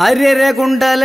അര്യരകുണ്ടല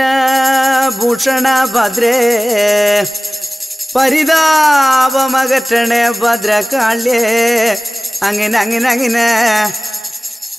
ഭൂഷണ ഭദ്രേ പരിതാപമകറ്റണേ ഭദ്രകാള്യേ. അങ്ങനെ അങ്ങനെ അങ്ങനെ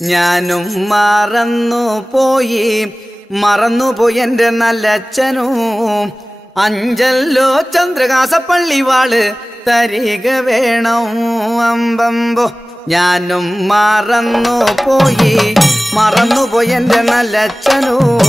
ഞാനും മറന്നു പോയി. മറന്നു പോയി എന്റെ നല്ലച്ഛനും. അഞ്ചല്ലോ ചന്ദ്രകാസപ്പള്ളി വാൾ തരിക വേണം അമ്പമ്പോ. ഞാനും മറന്നു പോയി. മറന്നുപോയി എന്റെ നല്ലച്ഛനും.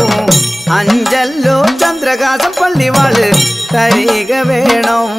അഞ്ചല്ലോ ചന്ദ്രകാശം പള്ളിവാൾ തരിക വേണം.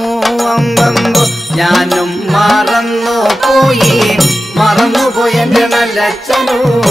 അമ്പമ്പോ ഞാനും മറന്നു പോയി. മറന്നുപോയെന്റെ നല്ലച്ഛനും.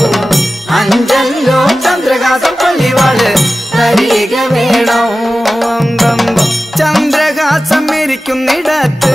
അഞ്ചല്ലോ ചന്ദ്രകാസം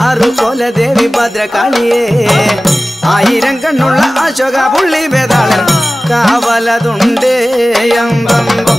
അറുപോലെ ദേവി ഭദ്രകാളിയെ. ആയിരം കണ്ണുള്ള അശോക പുള്ളി വേതാളൻ. കാവലതുണ്ട് അമ്പമ്പോ.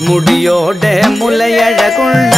മുടിയോടെ മുലയഴകുള്ള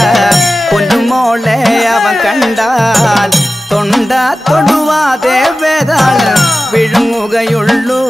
പൊന്നുമോളെ അവൻ കണ്ടാൽ തൊണ്ട തൊടുവാതെ വേതാൾ വിഴുങ്ങുകയുള്ളൂ.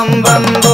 അമ്പമ്പു.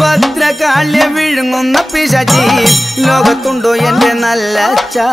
ഭദ്രകാലെ വിഴുങ്ങുന്ന പിശാചി ലോകത്തുണ്ടോ എന്റെ നല്ല ചാ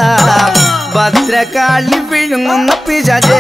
ഭദ്രകാളി വിഴുങ്ങുന്ന പിശാചേ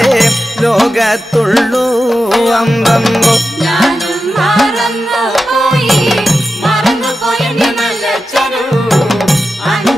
ലോകത്തുള്ളൂ അമ്പമ്പോ. ഞാനും മറന്നു പോയി നല്ലച്ഛനും അഞ്ചല്ലോ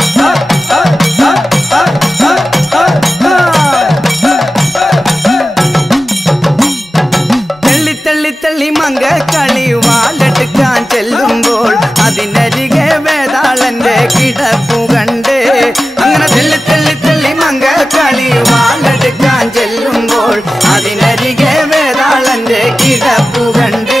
അതിനരികെ വേതാളന്റെ കിടപ്പു കണ്ട്.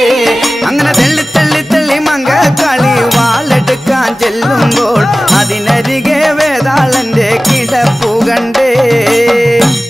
അങ്ങനെ തള്ളി തള്ളി തള്ളി മങ്ക കളി വാളെടുക്കാൻ ചെല്ലുമ്പോൾ അതിനരികെ വേതാളന്റെ കിടപ്പു കണ്ടേ.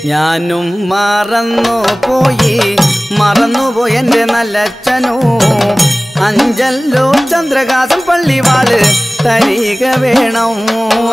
ഞാനും മറന്നു പോയി മറന്നുപോയി എന്റെ നല്ലച്ഛനോ. അഞ്ചല്ലോ ചന്ദ്രകാസം പള്ളിവാൾ തരിക വേണം.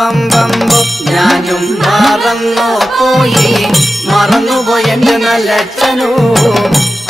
അമ്പമ്പോ ഞാനും മറന്നു പോയി മറന്നുപോയി നല്ലച്ഛനോ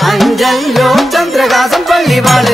അഞ്ചല്ലോ ചന്ദ്രകാസം പള്ളിവാൾ.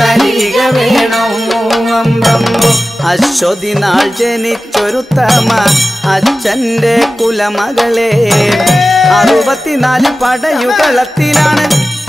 തരിക വേണം അശ്വതി നാൾ ജനിച്ചൊരുത്തമ. അച്ഛന്റെ കുലമകളെ. അറുപത്തിനാല് പടയുകളത്തിലാണ്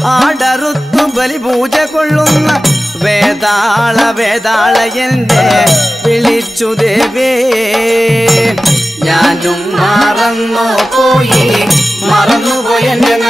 ആടറുത്തു ബലിപൂജ കൊള്ളുന്ന വേദാള വേതാള എന്റെ വിളിച്ചു ദേവേ. ഞാനും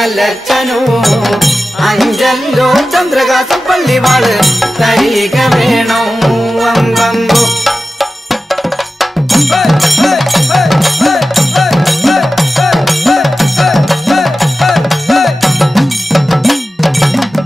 നല്ലച്ഛനു അഞ്ചല്ലോ ചന്ദ്രകാസം പള്ളിവാൾ തരിക വേണം? അമ്പമ്പോ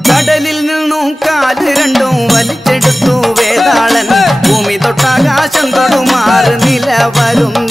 കടലിൽ നിന്നും കാൽ രണ്ടും വലിച്ചെടുത്തു വേതാളൻ. ഭൂമി തൊട്ടാകാശം തൊടുമാറ് നില വരുന്നേ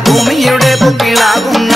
ഭൂമിയുടെ പൊക്കിളാകുന്ന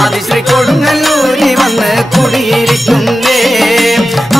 ആദിശ്രീ കൊടുങ്ങല്ലൂരി വന്ന് കുടിയിരിക്കുന്നേ.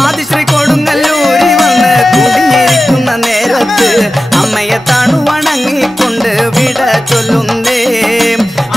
ആദിശ്രീ കൊടുങ്ങല്ലൂരി വന്ന് കുടിയിരിക്കുന്ന നേരത്ത് അമ്മയെ താണു വണങ്ങിക്കൊണ്ട് വിട ചൊല്ലുന്നേ.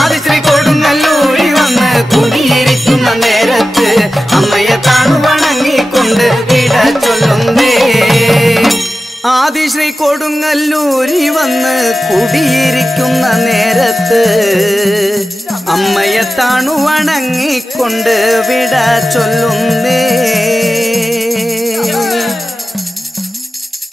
ആദിശ്രീ കൊടുങ്ങല്ലൂരി വന്ന് കുടിയിരിക്കുന്ന നേരത്ത് അമ്മയെ താണു വണങ്ങിക്കൊണ്ട് വിട ചൊല്ലുന്നേ. ആദിശ്രീ കൊടുങ്ങല്ലൂരി വന്ന് കുടിയിരിക്കുന്ന നേരത്ത് അമ്മയെ താണു വണങ്ങിക്കൊണ്ട് വിട ചൊല്ലുന്നേ.